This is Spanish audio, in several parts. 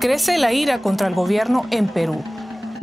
Crece la ira contra el gobierno en Perú.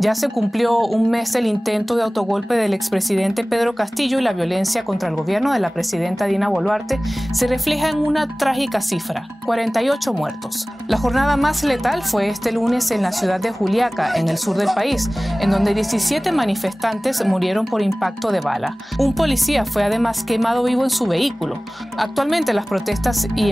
Ya se cumplió un mes el intento de autogolpe del expresidente Pedro Castillo y la violencia contra el gobierno de la presidenta Dina Boluarte se refleja en una trágica cifra, 48 muertos. La jornada más letal fue este lunes en la ciudad de Juliaca, en el sur del país, en donde 17 manifestantes murieron por impacto de bala. Un policía fue además quemado vivo en su vehículo. Actualmente las protestas y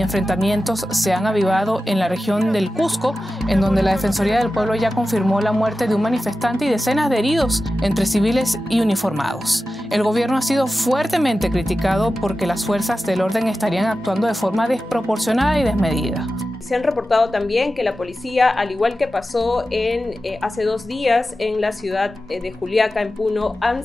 enfrentamientos se han avivado en la región del Cusco, en donde la Defensoría del Pueblo ya confirmó la muerte de un manifestante y decenas de heridos entre civiles y uniformados. El gobierno ha sido fuertemente criticado porque las fuerzas del orden estarían actuando de forma desproporcionada y desmedida. Se han reportado también que la policía, al igual que pasó en, eh, hace dos días en la ciudad eh, de Juliaca, en Puno, han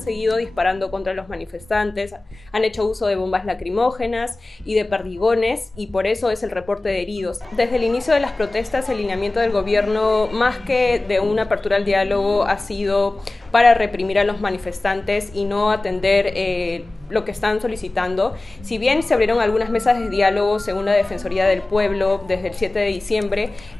seguido disparando contra los manifestantes, han hecho uso de bombas lacrimógenas y de perdigones, y por eso es el reporte de heridos. Desde el inicio de las protestas, el lineamiento del gobierno, más que de una apertura al diálogo, ha sido para reprimir a los manifestantes y no atender eh, lo que están solicitando. Si bien se abrieron algunas mesas de diálogo según la Defensoría del Pueblo desde el 7 de diciembre,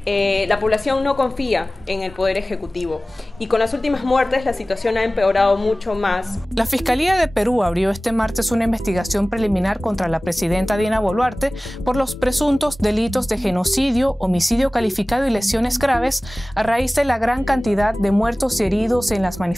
eh, la población no confía en el Poder Ejecutivo y con las últimas muertes la situación ha empeorado mucho más. La Fiscalía de Perú abrió este martes una investigación preliminar contra la presidenta Dina Boluarte por los presuntos delitos de genocidio, homicidio calificado y lesiones graves a raíz de la gran cantidad de muertos y heridos en las manifestaciones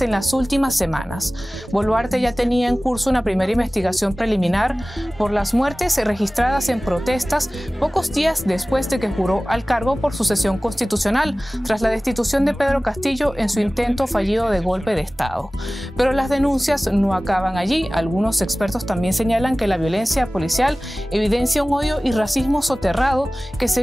en las últimas semanas. Boluarte ya tenía en curso una primera investigación preliminar por las muertes registradas en protestas pocos días después de que juró al cargo por sucesión constitucional, tras la destitución de Pedro Castillo en su intento fallido de golpe de Estado. Pero las denuncias no acaban allí. Algunos expertos también señalan que la violencia policial evidencia un odio y racismo soterrado que se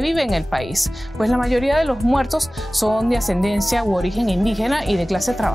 vive en el país, pues la mayoría de los muertos son de ascendencia u origen indígena y de clase trabajadora.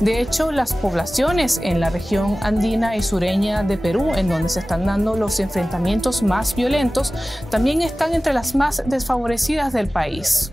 De hecho, las poblaciones en la región andina y sureña de Perú, en donde se están dando los enfrentamientos más violentos, también están entre las más desfavorecidas del país.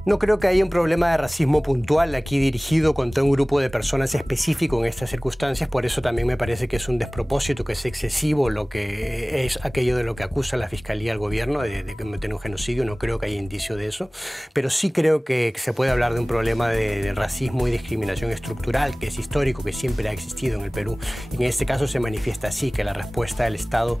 No creo que haya un problema de racismo puntual aquí dirigido contra un grupo de personas específico en estas circunstancias, por eso también me parece que es un despropósito, que es excesivo lo que es aquello de lo que acusa la Fiscalía al gobierno de, cometer un genocidio, no creo que haya indicio de eso, pero sí creo que se puede hablar de un problema de, racismo y discriminación estructural, que es histórico, que siempre ha existido en el Perú. En este caso se manifiesta así, que la respuesta del Estado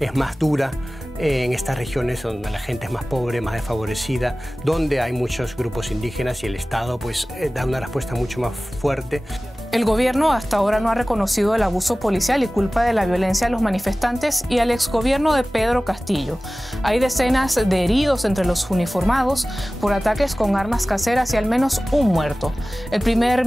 es más dura eh, en estas regiones donde la gente es más pobre, más desfavorecida, donde hay muchos grupos indígenas y el Estado pues eh, da una respuesta mucho más fuerte. El gobierno hasta ahora no ha reconocido el abuso policial y culpa de la violencia a los manifestantes y al exgobierno de Pedro Castillo. Hay decenas de heridos entre los uniformados por ataques con armas caseras y al menos un muerto. El primer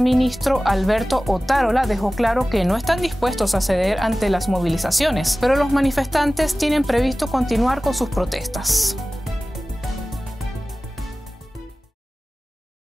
ministro Alberto Otárola dejó claro que no están dispuestos a ceder ante las movilizaciones, pero los manifestantes tienen previsto continuar con sus protestas.